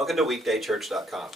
Welcome to weekdaychurch.com.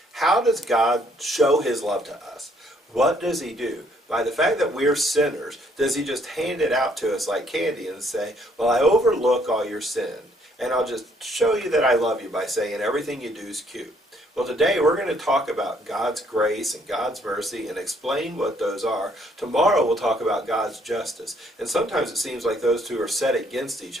How does God show his love to us? What does he do? By the fact that we're sinners, does he just hand it out to us like candy and say, Well, I overlook all your sin, and I'll just show you that I love you by saying everything you do is cute? Well, today we're going to talk about God's grace and God's mercy and explain what those are. Tomorrow we'll talk about God's justice. And sometimes it seems like those two are set against each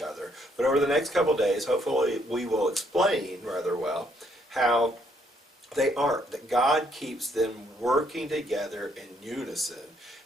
other. But over the next couple days, hopefully we will explain rather well how they aren't. That God keeps them working together in unison.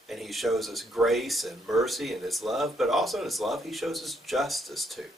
And he shows us grace and mercy and his love, but also in his love he shows us justice too.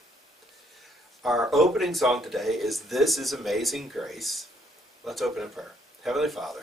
Our opening song today is This is Amazing Grace. Let's open in prayer. Heavenly Father,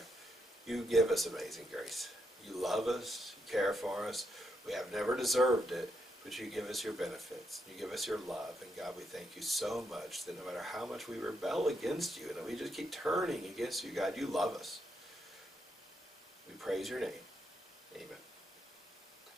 you give us amazing grace. You love us, you care for us. We have never deserved it, but you give us your benefits. You give us your love. And God, we thank you so much that no matter how much we rebel against you and we just keep turning against you, God, you love us. We praise your name. Amen.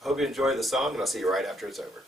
I hope you enjoy the song, and I'll see you right after it's over.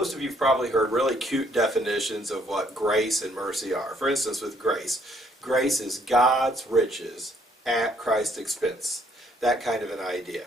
Most of you've probably heard really cute definitions of what grace and mercy are. For instance, with grace, grace is God's riches at Christ's expense. That kind of an idea.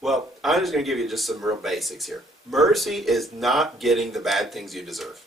Well, I'm just going to give you just some real basics here. Mercy is not getting the bad things you deserve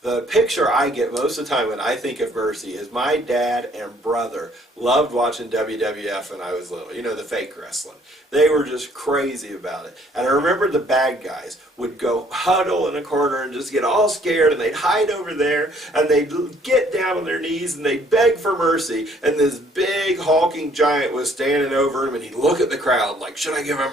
the picture I get most of the time when I think of Mercy is my dad and brother loved watching WWF when I was little. You know, the fake wrestling. They were just crazy about it. And I remember the bad guys would go huddle in a corner and just get all scared and they'd hide over there and they'd get down on their knees and they'd beg for mercy. And this big hulking giant was standing over him and he'd look at the crowd like, should I give him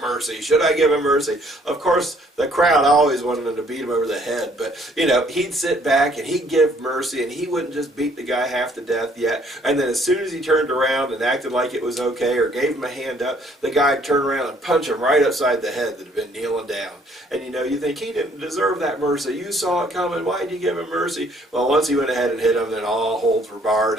mercy? Should I give him mercy? Of course, the crowd always wanted him to beat him over the head, but, you know, he'd sit back back and he'd give mercy and he wouldn't just beat the guy half to death yet. And then as soon as he turned around and acted like it was okay or gave him a hand up, the guy'd turn around and punch him right upside the head that had been kneeling down. And you know, you think he didn't deserve that mercy. You saw it coming. Why did you give him mercy? Well, once he went ahead and hit him, then all holds were barred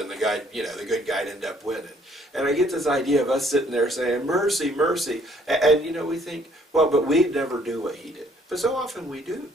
and the guy, you know, the good guy'd end up winning. And I get this idea of us sitting there saying, mercy, mercy. And, and you know, we think, well, but we'd never do what he did. But so often we do.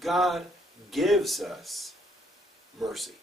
God gives us mercy.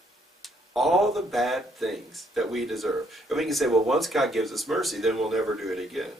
All the bad things that we deserve. And we can say, well, once God gives us mercy, then we'll never do it again.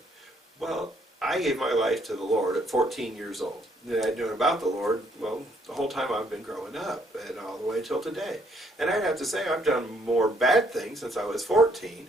Well, I gave my life to the Lord at 14 years old. And I'd known about the Lord, well, the whole time I've been growing up and all the way till today. And I'd have to say I've done more bad things since I was 14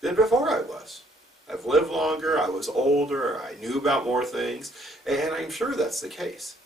than before I was. I've lived longer, I was older, I knew about more things, and I'm sure that's the case.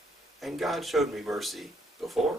And God showed me mercy before,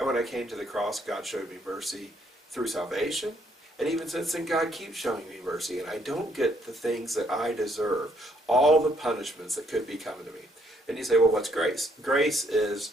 and when I came to the cross, God showed me mercy through salvation. And even since then, God keeps showing me mercy. And I don't get the things that I deserve, all the punishments that could be coming to me. And you say, well, what's grace? Grace is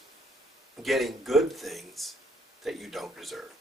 getting good things that you don't deserve.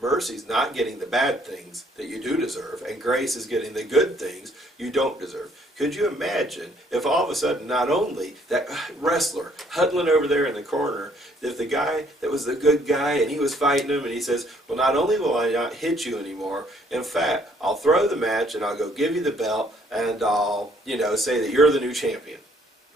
Mercy is not getting the bad things that you do deserve, and grace is getting the good things you don't deserve. Could you imagine if all of a sudden not only that wrestler huddling over there in the corner, if the guy that was the good guy and he was fighting him and he says, well, not only will I not hit you anymore, in fact, I'll throw the match and I'll go give you the belt and I'll, you know, say that you're the new champion.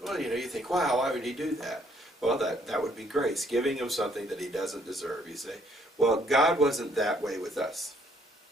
Well, you know, you think, wow, why would he do that? Well, that, that would be grace, giving him something that he doesn't deserve. You say, well, God wasn't that way with us.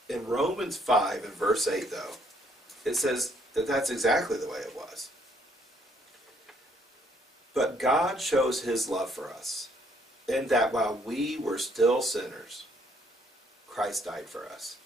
In Romans 5 and verse 8, though, it says that that's exactly the way it was. But God shows his love for us in that while we were still sinners, Christ died for us.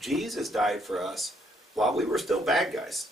Jesus died for us while we were still bad guys.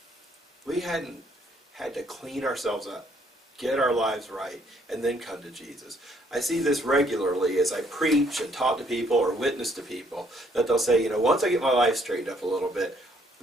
We hadn't had to clean ourselves up get our lives right, and then come to Jesus. I see this regularly as I preach and talk to people or witness to people that they'll say, you know, once I get my life straightened up a little bit,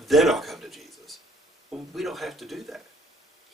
then I'll come to Jesus. Well, we don't have to do that.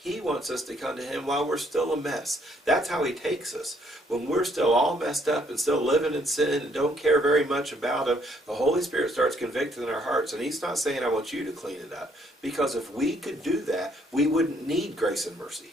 He wants us to come to Him while we're still a mess. That's how He takes us. When we're still all messed up and still living in sin and don't care very much about Him, the Holy Spirit starts convicting our hearts. And He's not saying, I want you to clean it up. Because if we could do that, we wouldn't need grace and mercy.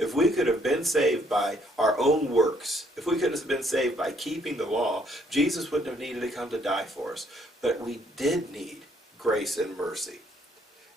If we could have been saved by our own works, if we could have been saved by keeping the law, Jesus wouldn't have needed to come to die for us. But we did need grace and mercy.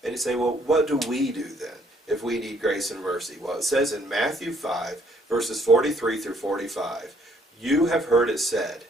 And you say, well, what do we do then if we need grace and mercy? Well, it says in Matthew 5, verses 43 through 45, You have heard it said,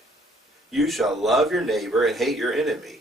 You shall love your neighbor and hate your enemy.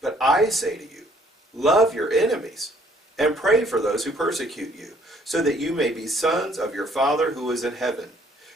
But I say to you, love your enemies and pray for those who persecute you so that you may be sons of your Father who is in heaven.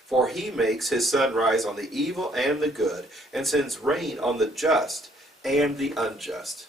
For he makes his sun rise on the evil and the good, and sends rain on the just and the unjust.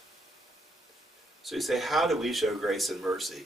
So you say, how do we show grace and mercy?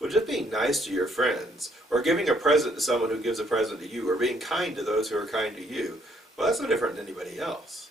Well, just being nice to your friends, or giving a present to someone who gives a present to you, or being kind to those who are kind to you, well, that's no different than anybody else.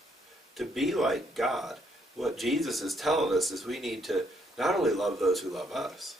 To be like God, what Jesus is telling us is we need to not only love those who love us,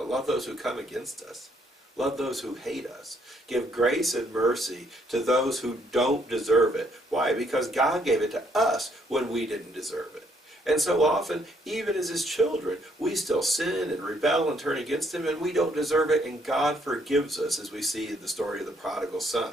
but love those who come against us. Love those who hate us. Give grace and mercy to those who don't deserve it. Why? Because God gave it to us when we didn't deserve it. And so often, even as his children, we still sin and rebel and turn against him, and we don't deserve it, and God forgives us, as we see in the story of the prodigal son.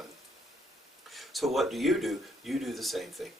So what do you do? You do the same thing.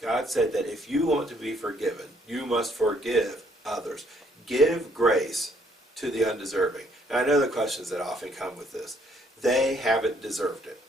God said that if you want to be forgiven, you must forgive others give grace to the undeserving. And I know the questions that often come with this. they haven't deserved it.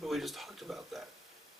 But we just talked about that.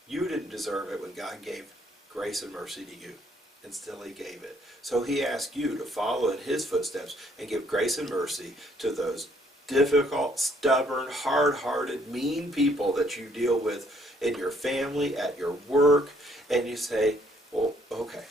You didn't deserve it when God gave grace and mercy to you, and still He gave it. So He asked you to follow in His footsteps and give grace and mercy to those difficult, stubborn, hard hearted, mean people that you deal with in your family, at your work, and you say, well, okay.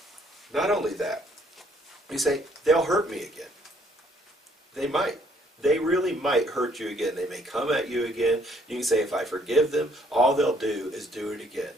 Not only that, you say, they'll hurt me again. They might. They really might hurt you again. They may come at you again. You can say, if I forgive them, all they'll do is do it again.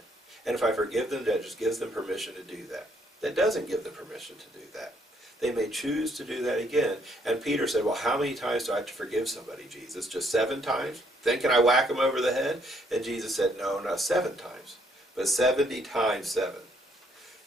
And if I forgive them, that just gives them permission to do that. That doesn't give them permission to do that. They may choose to do that again. And Peter said, Well, how many times do I have to forgive somebody, Jesus? Just seven times? Then can I whack them over the head? And Jesus said, No, not seven times, but 70 times seven.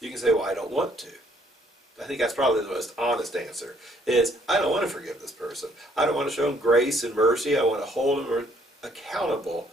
You can say, Well, I don't want to. I think that's probably the most honest answer is I don't want to forgive this person. I don't want to show them grace and mercy. I want to hold them accountable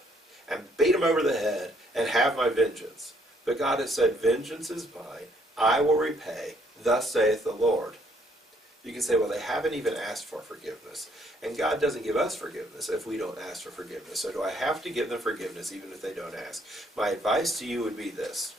and beat them over the head and have my vengeance. But God has said, Vengeance is mine. I will repay. Thus saith the Lord. You can say, well, they haven't even asked for forgiveness. And God doesn't give us forgiveness if we don't ask for forgiveness. So do I have to give them forgiveness even if they don't ask? My advice to you would be this.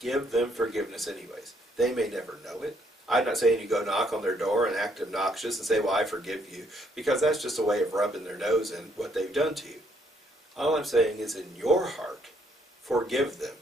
Give them forgiveness anyways. They may never know it. I'm not saying you go knock on their door and act obnoxious and say, well, I forgive you, because that's just a way of rubbing their nose in what they've done to you. All I'm saying is in your heart, forgive them.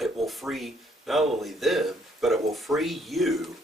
It will free not only them, but it will free you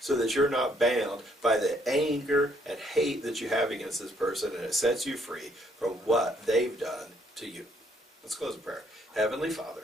so that you're not bound by the anger and hate that you have against this person, and it sets you free from what they've done to you. Let's close in prayer. Heavenly Father,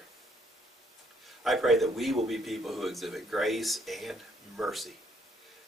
I pray that we will be people who exhibit grace and mercy,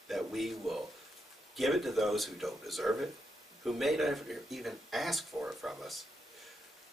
that we will give it to those who don't deserve it, who may not even ask for it from us,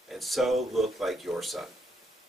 and so look like your Son.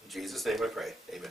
In Jesus' name I pray. Amen.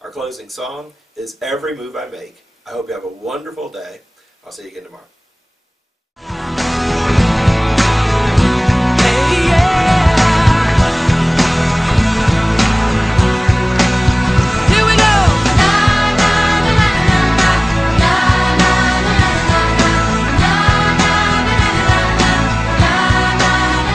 Our closing song is Every Move I Make. I hope you have a wonderful day. I'll see you again tomorrow.